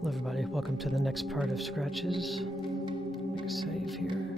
Hello everybody, welcome to the next part of Scratches. Make a save here.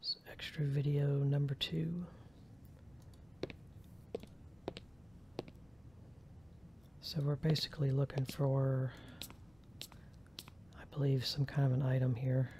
It's extra video number two. So we're basically looking for, I believe, some kind of an item here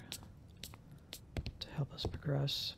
to help us progress.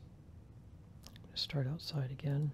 Start outside again.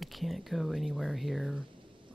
We can't go anywhere here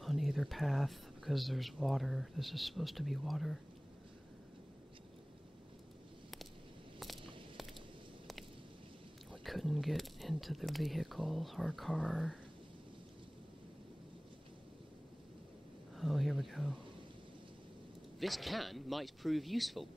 on either path because there's water. This is supposed to be water. We couldn't get into the vehicle or car. Oh, here we go. This can might prove useful.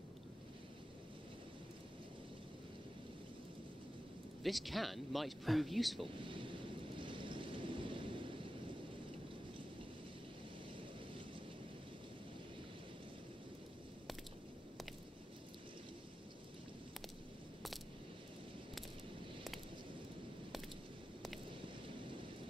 This can might prove useful.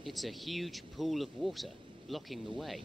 It's a huge pool of water blocking the way.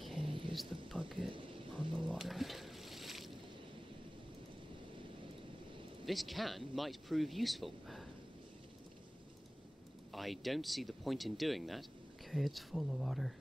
Can't use the bucket on the water. This can might prove useful. I don't see the point in doing that. Okay, it's full of water.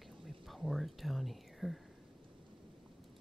Can we pour it down here?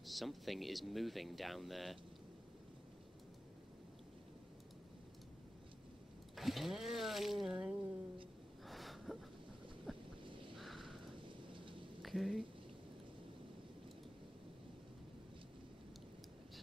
Something is moving down there. Okay.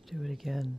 Do it again.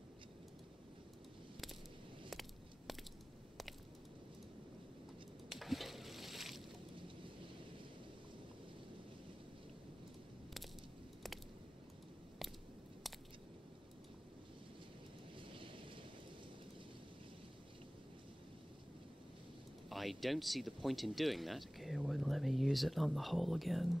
I don't see the point in doing that. Okay, it wouldn't let me use it on the hole again.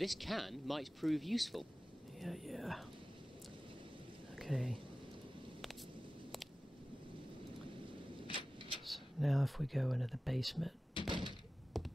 This can might prove useful. Yeah, yeah. Okay. So now if we go into the basement,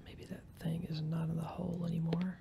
maybe that thing is not in the hole anymore.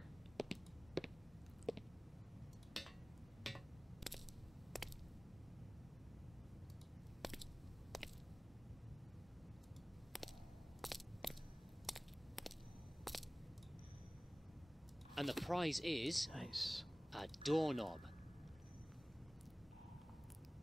And the prize is Nice. a doorknob.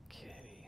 Okay.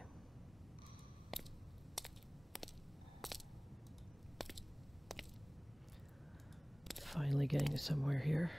Finally getting somewhere here.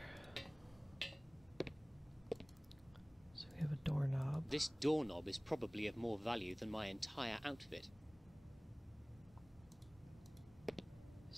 So we have a doorknob. This doorknob is probably of more value than my entire outfit.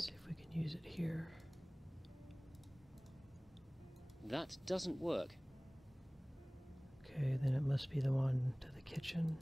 See if we can use it here. That doesn't work. Okay, then it must be the one to the kitchen.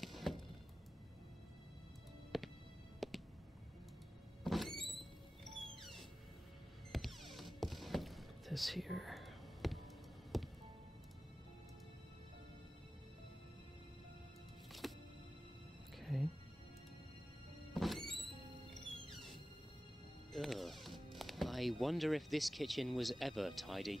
Wonder if this kitchen was ever tidy.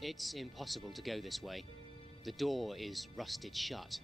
It's impossible to go this way. The door is rusted shut.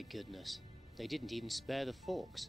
My goodness, they didn't even spare the forks.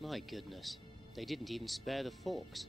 My goodness, they didn't even spare the forks.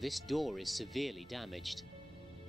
This door is severely damaged.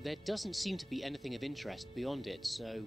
There doesn't seem to be anything of interest beyond it, so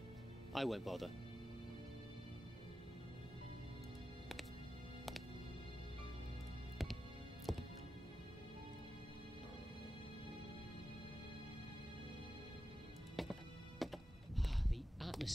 I won't bother.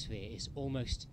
Atmosphere is almost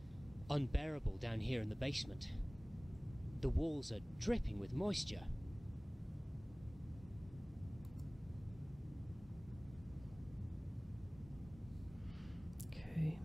unbearable down here in the basement. The walls are dripping with moisture. Okay.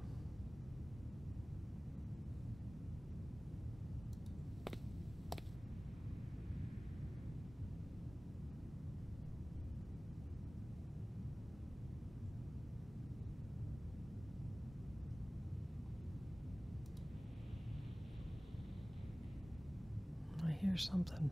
Hear something.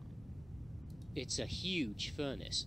It's a huge furnace,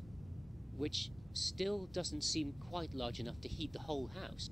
which still doesn't seem quite large enough to heat the whole house.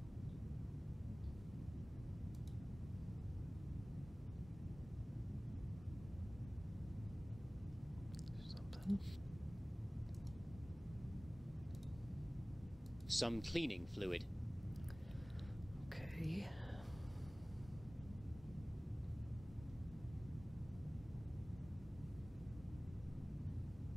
Something. Some cleaning fluid. Okay.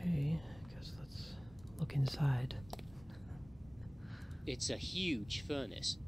Okay, guess let's look inside. It's a huge furnace,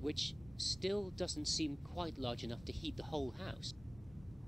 which still doesn't seem quite large enough to heat the whole house.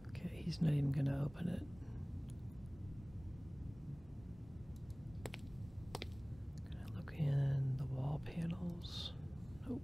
Okay, he's not even gonna open it. Gonna look in the wall panels. Nope.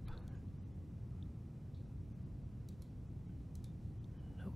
Nope.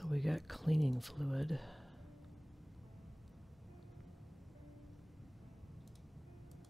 So we got cleaning fluid.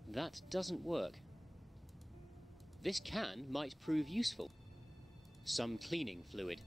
That doesn't work. This can might prove useful. Some cleaning fluid.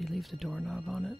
Did he leave the doorknob on it?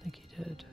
I think he did.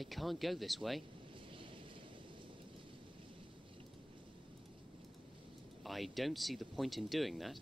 I can't go this way. I don't see the point in doing that.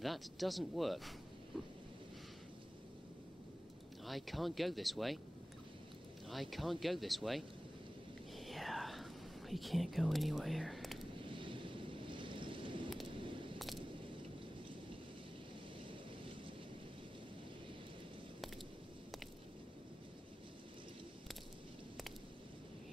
That doesn't work. I can't go this way. I can't go this way. Yeah, we can't go anywhere.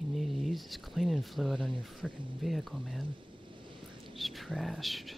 You need to use this cleaning fluid on your freaking vehicle, man. It's trashed.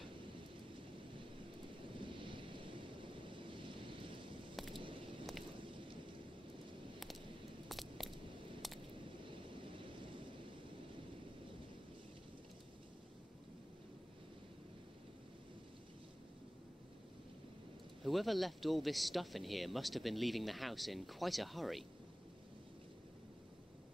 Whoever left all this stuff in here must have been leaving the house in quite a hurry.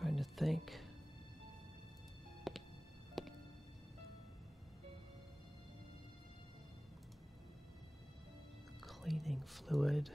Trying to think. Cleaning fluid.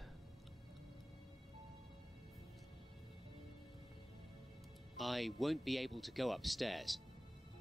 I won't be able to go upstairs.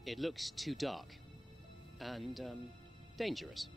It looks too dark and um, dangerous.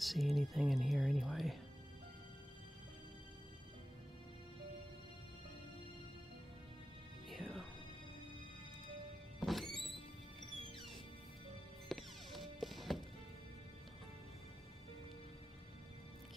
See anything in here anyway. Yeah.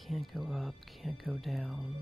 Can't go up, can't go down.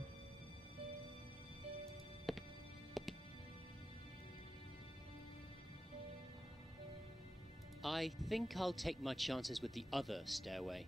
I think I'll take my chances with the other stairway.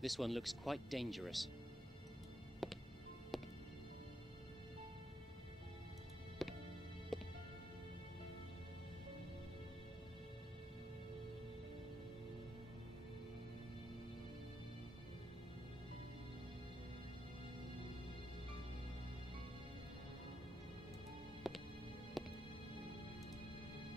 This one looks quite dangerous.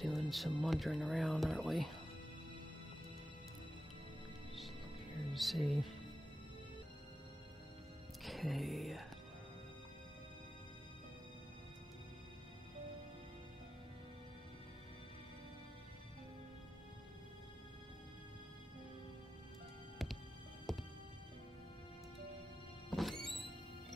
Doing some wandering around, aren't we? Just look here and see.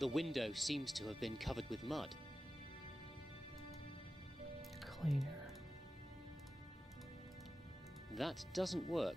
The window seems to have been covered with mud. Cleaner. That doesn't work.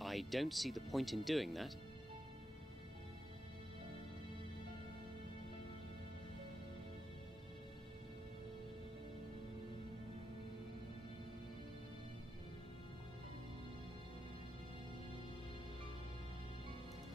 I don't see the point in doing that.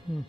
Hmm.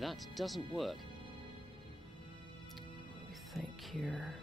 That doesn't work. Let me think here.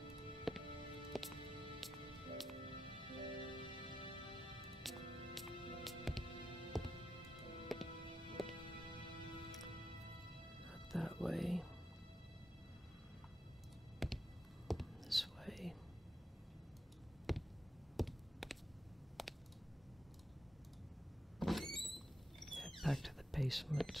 Basement.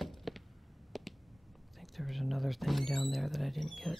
I think there was another thing down there that I didn't get.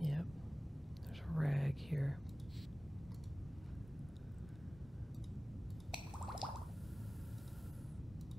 Yep. There's a rag here.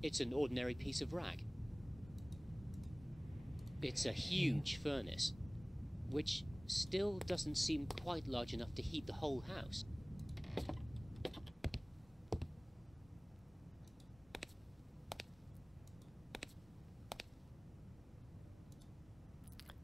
It's an ordinary piece of rag. It's a huge furnace, which still doesn't seem quite large enough to heat the whole house.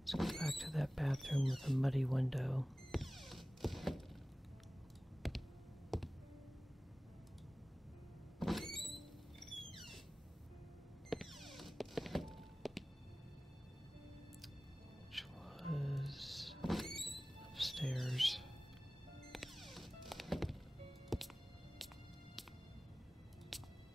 Let's go back to that bathroom with the muddy window.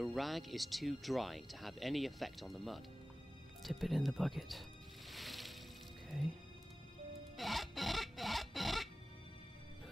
The rag is too dry to have any effect on the mud. Dip it in the bucket. Okay.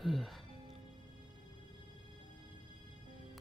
Ugh.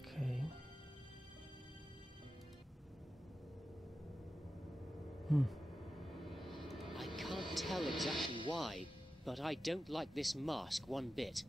Okay. Hmm. I can't tell exactly why, but I don't like this mask one bit.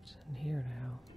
What's in here now?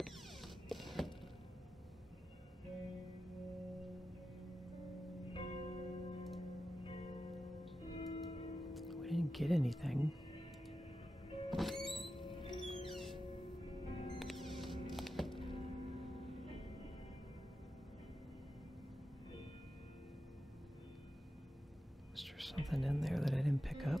Is there something in there that I didn't pick up?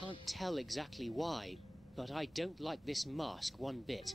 Can't tell exactly why, but I don't like this mask one bit.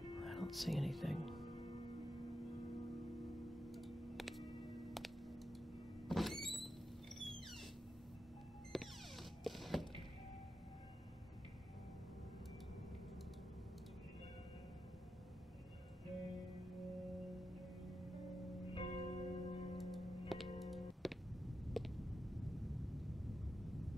I don't see anything.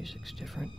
Music's different.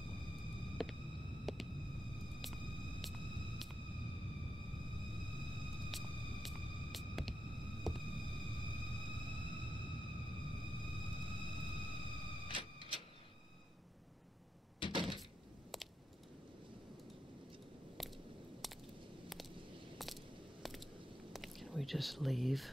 Can we just leave?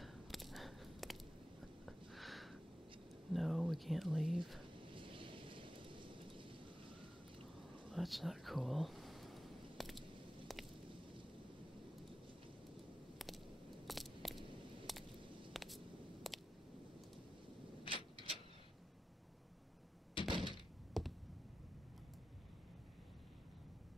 no, we can't leave. That's not cool.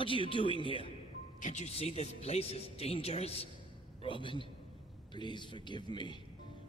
What are you doing here? Can't you see this place is dangerous? Robin, please forgive me.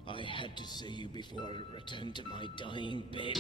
I had to see you before I returned to my dying bed.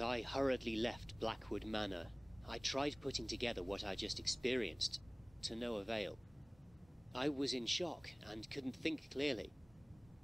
As I hurriedly left Blackwood Manor, I tried putting together what I just experienced, to no avail. I was in shock and couldn't think clearly,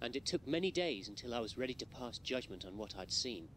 and it took many days until I was ready to pass judgment on what I'd seen.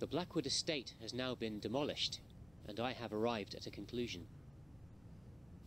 The Blackwood estate has now been demolished, and I have arrived at a conclusion.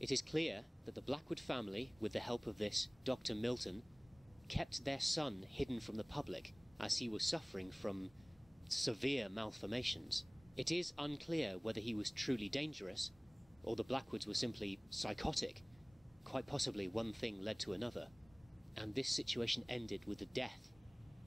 It is clear that the Blackwood family, with the help of this Dr. Milton, kept their son hidden from the public as he was suffering from severe malformations. It is unclear whether he was truly dangerous or the Blackwoods were simply psychotic. Quite possibly one thing led to another, and this situation ended with the death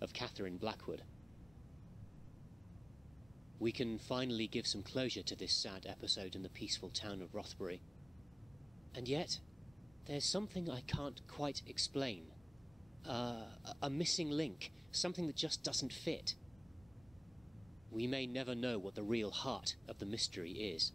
of Catherine Blackwood. We can finally give some closure to this sad episode in the peaceful town of Rothbury. And yet, there's something I can't quite explain. Uh, a missing link, something that just doesn't fit. We may never know what the real heart of the mystery is.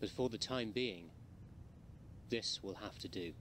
But for the time being, this will have to do.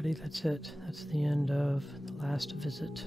Everybody, that's it. That's the end of the last visit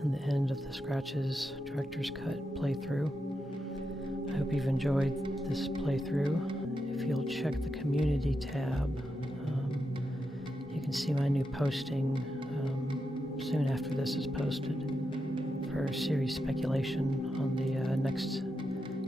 and the end of the Scratches Director's Cut playthrough. I hope you've enjoyed this playthrough. If you'll check the community tab, um, you can see my new posting um, soon after this is posted for series speculation on the uh, next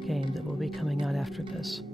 game that will be coming out after this.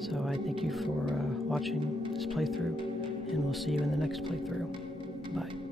So I thank you for uh, watching this playthrough and we'll see you in the next playthrough. Bye.